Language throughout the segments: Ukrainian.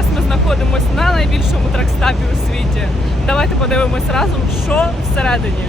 Зараз ми знаходимося на найбільшому тракстапі у світі. Давайте подивимось разом, що всередині.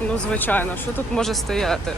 Ну, звичайно, що тут може стояти?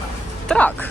Трак.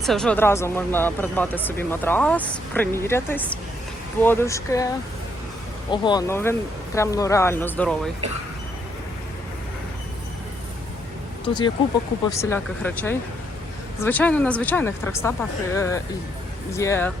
Це вже одразу можна придбати собі матрас, примірятись, подушки. Ого, ну він прям ну реально здоровий. Тут є купа-купа всіляких речей. Звичайно, на звичайних тракстапах е, є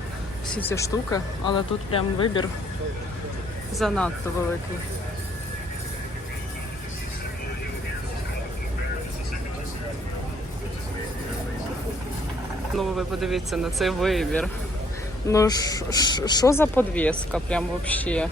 всі ці штуки, але тут прям вибір занадто великий. Ну, ви подивіться на цей вибір. Ну, що за подвеска, прям вообще.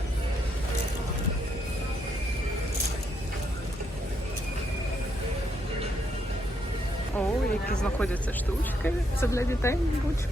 О, які знаходяться штучки. Це для дітей, мабуть.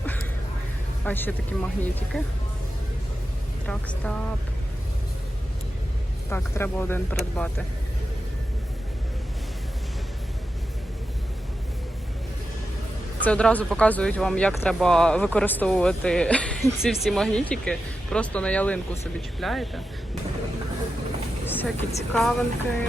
А ще такі магнітики. Тракстап. Так, треба один придбати. Це одразу показують вам, як треба використовувати ці всі магнітики. Просто на ялинку собі чіпляєте. Всякі цікавинки.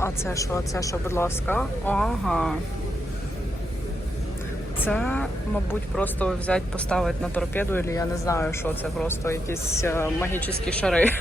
А- це що? Це що, будь ласка? Ага. Це, мабуть, просто взяти, поставити на торпеду, або я не знаю, що це просто якісь е, магічні шари.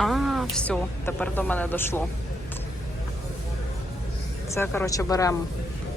А, все, тепер до мене дійшло. Це, коротше, беремо.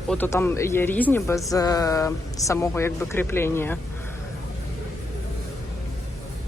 От там є різні без е, самого якби кріплення.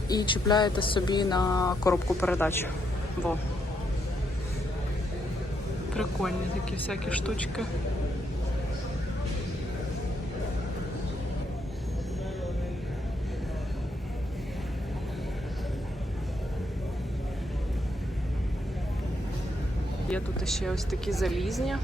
І чіпляєте собі на коробку передач. Во. Прикольні такі всякі штучки. Є тут ще ось такі залізні.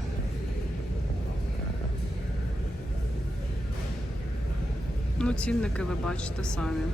Ну, цінники ви бачите самі.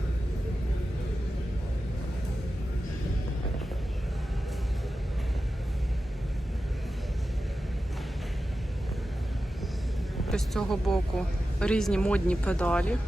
З цього боку різні модні педалі.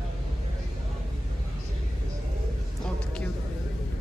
Отакі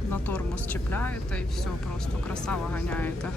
на тормоз чіпляєте і все, просто красава ганяєте.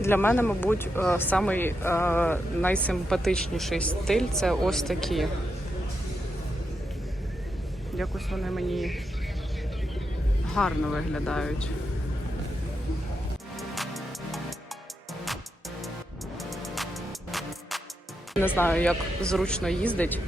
Для мене, мабуть, е, самий е, найсимпатичніший стиль це ось такі. Якось вони мені гарно виглядають. Не знаю, як зручно їздить,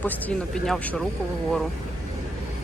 постійно піднявши руку вгору.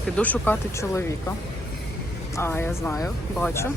Піду шукати чоловіка. А, я знаю, бачу.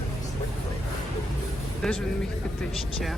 Де ж він міг піти ще?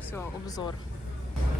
Все, обзор.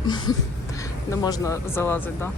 Не можна залазити, так?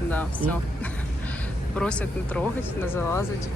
Да? Да, все. Просять не трогать, не залазить.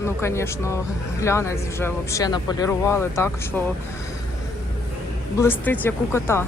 Ну, звісно, глянець вже взагалі наполірували так, що блистить як у кота.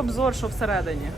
Обзор, що всередині.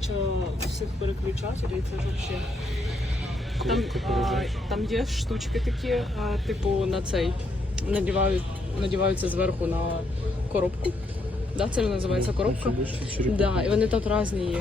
Куча всіх переключателів, це ж взагалі. Там, а, там є штучки такі, а, типу на цей. Надівають, надіваються зверху на коробку. Да, це називається коробка. Да, і вони тут різні є.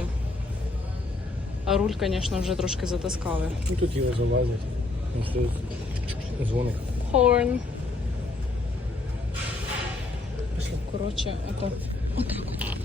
А руль, звісно, вже трошки затаскали. Ну тут його залазять. Ну дзвоник. Хорн. Коротше, отак. Отак от.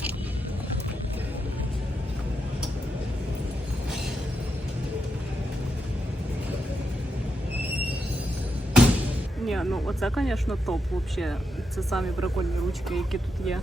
Ні, ну оце, звісно, топ вообще. Це самі прикольні ручки, які тут є.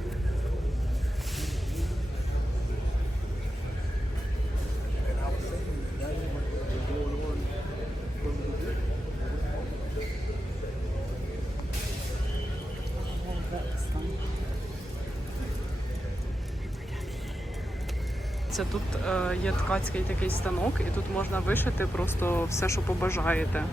Це тут е, є ткацький такий станок, і тут можна вишити просто все, що побажаєте.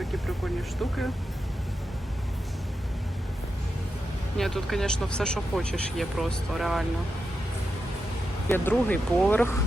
Такі прикольні штуки. Ні, тут, звісно, все, що хочеш, є просто реально. Є другий поверх.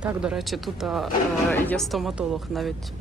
Так, до речі, тут е, є стоматолог навіть.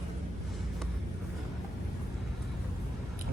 А.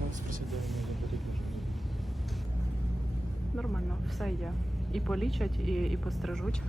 Нормально, все є. І полічать, і, і пострижуть.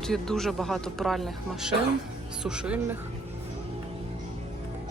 Тут є дуже багато пральних машин, сушильних.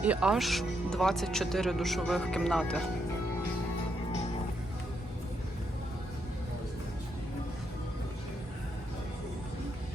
І аж 24 душових кімнати.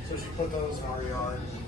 So she put those on.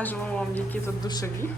Покажемо вам, які тут душові.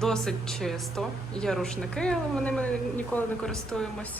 Досить чисто. Є рушники, але вони ми ніколи не користуємось.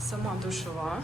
Сама душова.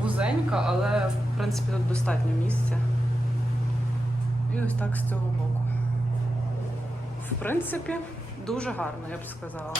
Вузенька, але в принципі тут достатньо місця. І ось так з цього боку. В принципі, дуже гарно, я б сказала.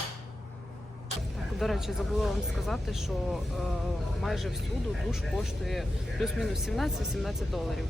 Так, до речі, забула вам сказати, що е, майже всюду душ коштує плюс-мінус 17-18 доларів.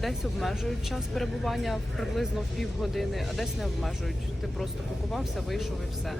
Десь обмежують час перебування приблизно в півгодини, а десь не обмежують. Ти просто покупався, вийшов і все.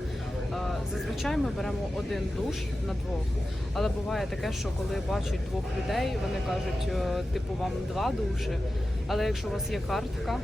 Зазвичай ми беремо один душ на двох, але буває таке, що коли бачать двох людей, вони кажуть, е, типу, вам два душі. Але якщо у вас є картка,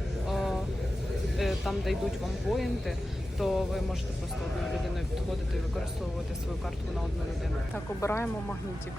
е, там де йдуть вам поінти, то ви можете просто одною людиною підходити і використовувати свою картку на одну людину. Так, обираємо магнітик.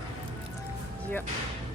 Є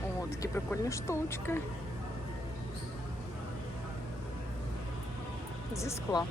о, такі прикольні штучки. Зі скла.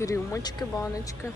Такі рюмочки, баночки.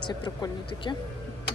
Ці прикольні такі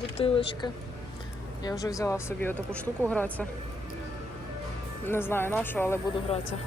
бутилочки. Я вже взяла собі таку штуку гратися. Не знаю на що, але буду гратися.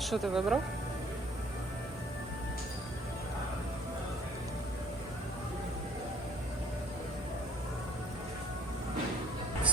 Що ти вибрав?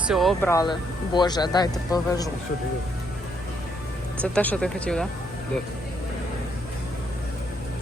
Все, обрали. Боже, дайте повежу. Все. Це те, що ти хотів, так? Да.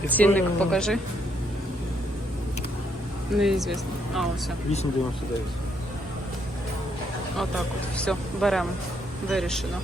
Да? Цінник покажи. Неізвісно. А, ось. 8,99. Отак от. Все, беремо. Вирішено.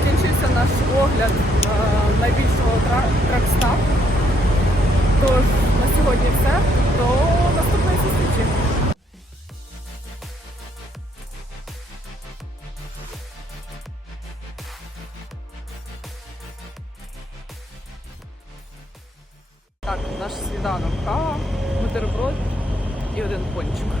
І.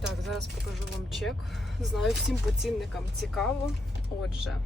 Так, зараз покажу вам чек. Знаю, всім поцінникам цікаво. Отже,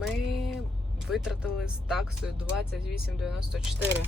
ми витратили з таксою 28,94.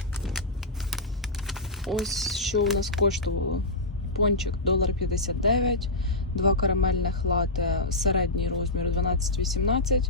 Ось що у нас коштувало. Пончик 1,59, два карамельних лате, середній розмір 12,18,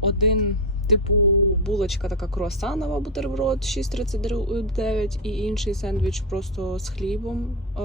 один типу булочка така круасанова бутерброд 6,39 і інший сендвіч просто з хлібом а,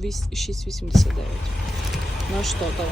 віс- 6,89. Наш тотал.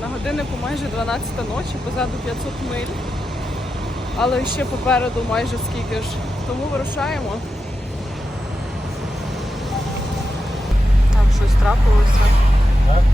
На годиннику майже 12 ночі, позаду 500 миль. Але ще попереду майже скільки ж. Тому вирушаємо. Там щось трапилося. Так?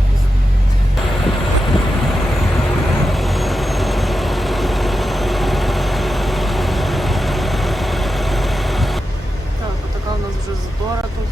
Так, отака у нас вже затора тут.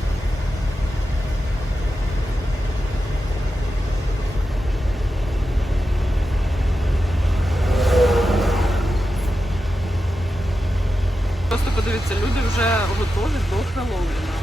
Просто подивіться, люди вже готові до Хеллоуіна.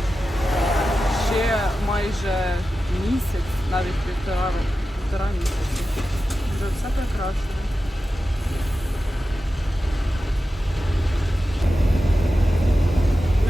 Ще майже місяць, навіть півтора, півтора місяці. Вже все прекрасно.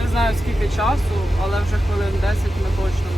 Не знаю скільки часу, але вже хвилин 10 ми точно,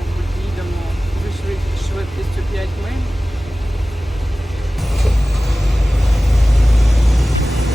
їдемо зі швидкістю 5 миль.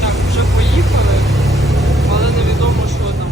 Так, вже поїхали, але невідомо, що там.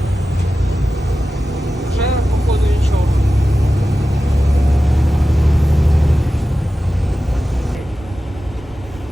Вже, походу, нічого.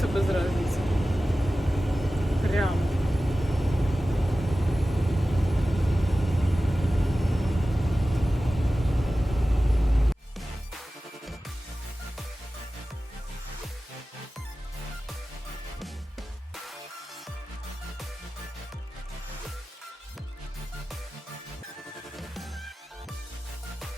Це без разниці. Прям.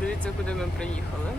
Дивіться, куди ми приїхали.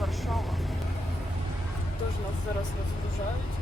Варшава. Тож нас зараз розгружають.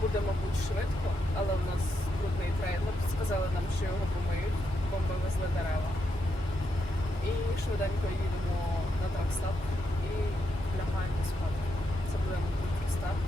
Буде, мабуть, швидко, але в нас крупний трейлер. Сказали нам, що його помиють, бо ми везли дерева. І швиденько їдемо на тракстап і лягаємо спати. Це буде, мабуть, рестарт.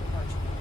Побачимо.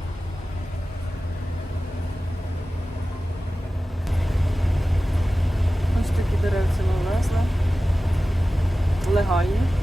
可以。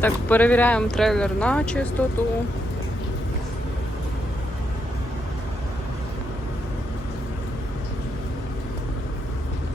Так, перевіряємо трейлер на чистоту.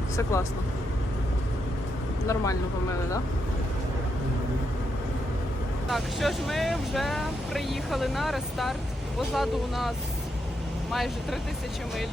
Все класно. Нормально помили, так? Так, що ж, ми вже приїхали на рестарт. Позаду у нас майже 3000 миль.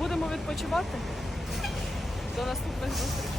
Будемо відпочивати. До наступних зустрічей.